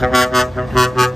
Ha ha ha ha ha.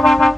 Thank you.